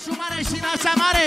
Nașul mare și nașa mare.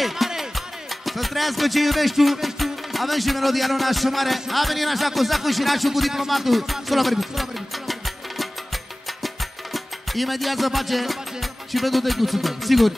Să-ți trăiască ce iubești tu. Avem și melodia lui Nașul mare. A venit nașa cu zacul și nașul cu diplomatul. Să la Imediat să face și pentru tăicuțul tău, sigur.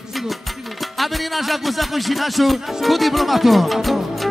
A venit nașa cu zacul și nașul cu diplomatul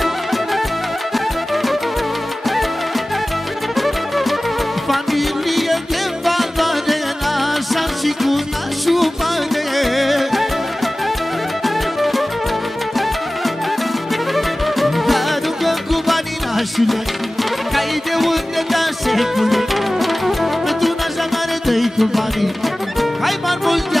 powerful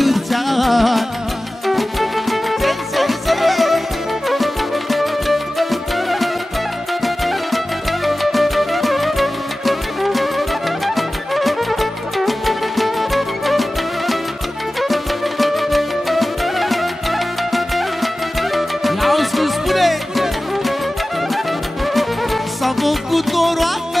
cu toată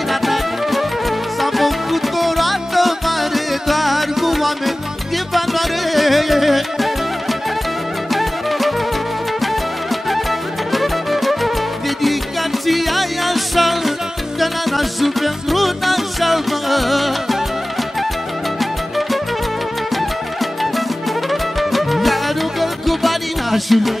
orașului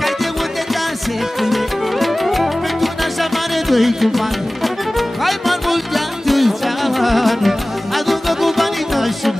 Cai de unde danse pune Pentru un așa mare doi cu bani. Hai mai mult la atâția ani Aduncă cu banii noștri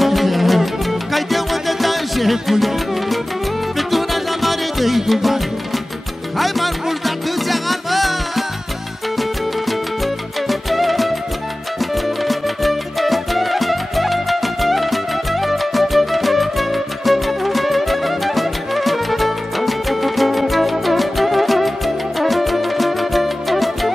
Cai de unde danse pune Pentru un așa mare doi cu bani.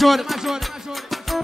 major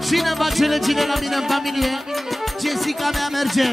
Cine va cele cine la mine în familie? Jessica mea merge.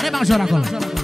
Remajor acolo Remajor acolo.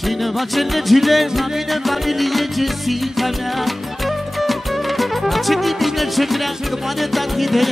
Cine face legile la mine, familie, ce simța mea. Cine bine ce vrea, că moare tati da de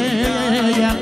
ea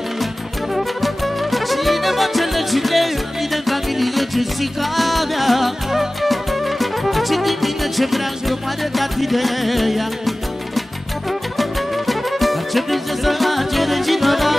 Cine face legile la mine, familie, ce simța mea. Cine bine ce vrea, că moare tati da de ea Ce vrei să acere cineva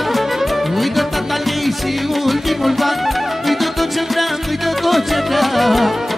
Uită tata ei și ultimul ban Uită tot ce vrea, uită tot ce vrea.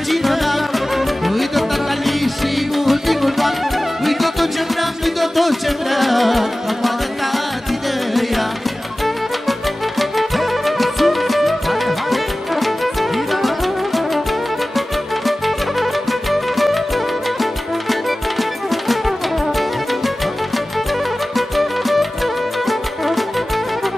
original Uite-o tata și ultimul ban Uite-o tot ce vreau, uite-o tot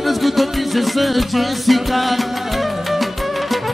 prințesă Jessica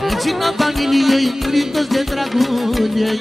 Regina familiei, murim toți de dragul ei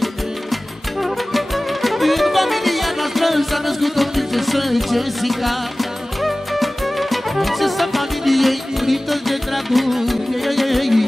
În familia noastră s-a născut o prințesă Jessica Prințesa familiei, murim toți de dragul ei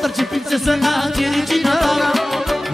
Dar ce prințesă la ce regina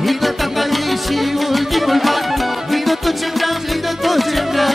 Îi dă tata ei și ultimul ban Îi dă tot ce vrea, îi dă tot ce vrea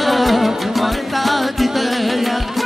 Mare tati de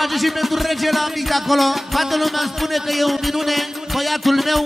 Hai să facem și pentru regele amic de acolo. Toată lumea îmi spune că e o minune. Băiatul meu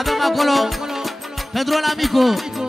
avem acolo. Pentru ăla micu.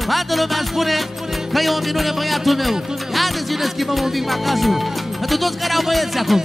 Toată lumea îmi spune că e o minune băiatul meu. Ia de cine schimbăm un pic macazul. Pentru toți care au băieți acum.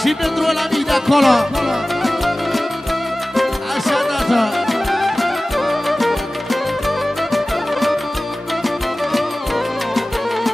Și pentru ăla mic de acolo Dată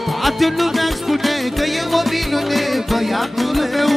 Toată lumea spune că e o minune Băiatul meu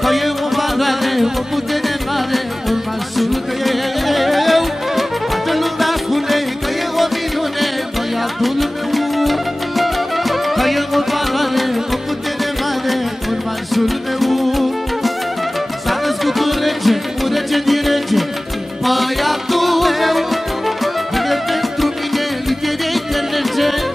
Că e o valoare, o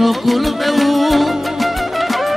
locul meu.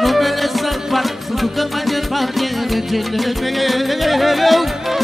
Numele să fac să ducă mai departe regele meu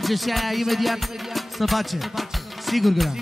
face și aia imediat Să face. Sigur că da.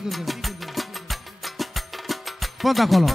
Font acolo.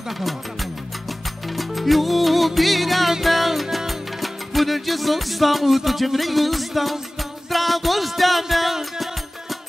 Iubirea mea Până ce să stau Tu ce vrei îmi stau Dragostea mea.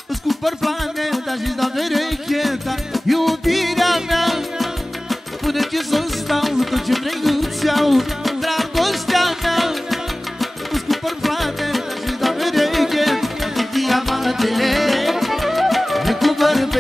Îți cumpăr planeta Și-ți dau verecheta Iubirea mea Până ce să stau Tu ce vrei îți iau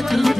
cumpăr pentru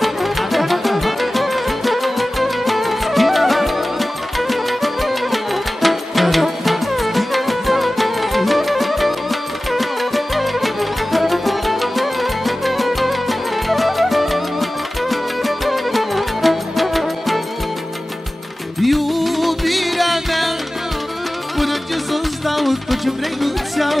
ce vrei nu-ți iau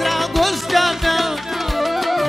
Dragostea mea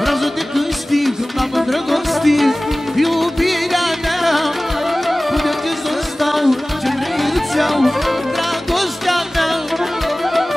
Vreau să te câștig M-am îndrăgostit Iubirea mea Până ce să stau Ce vrei îți iau Dragostea mea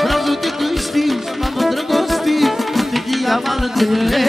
Vreau să te câștig M-am îndrăgostit De diamantele Le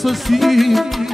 dragostea să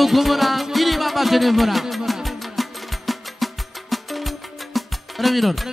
atins cerul cu mâna Inima bate de mâna. Reminuri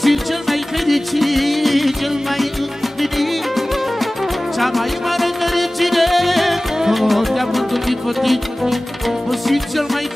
Mă simt cel mai fericit Cel mai împlinit Cea mai mare fericire Când te-am întâlnit pe tine Mă simt cel mai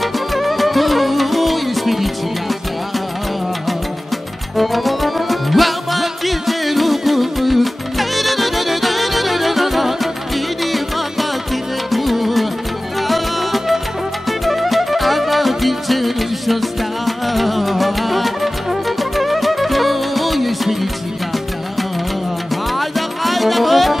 Müzik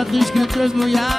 atunci când trebuia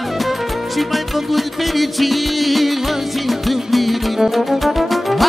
Și mai făcut fericit Mă simt împlinit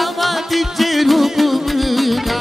Am atins cerul cu mâna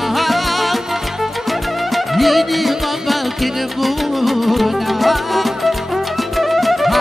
Inima mea nebună.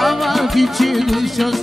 Am atins cerul și-o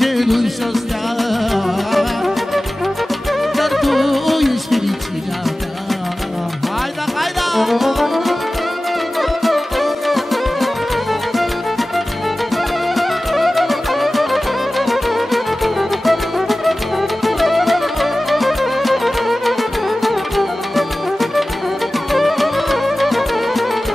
atins cerul și-o stea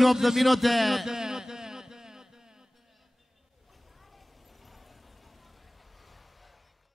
O pauză de 588 de minute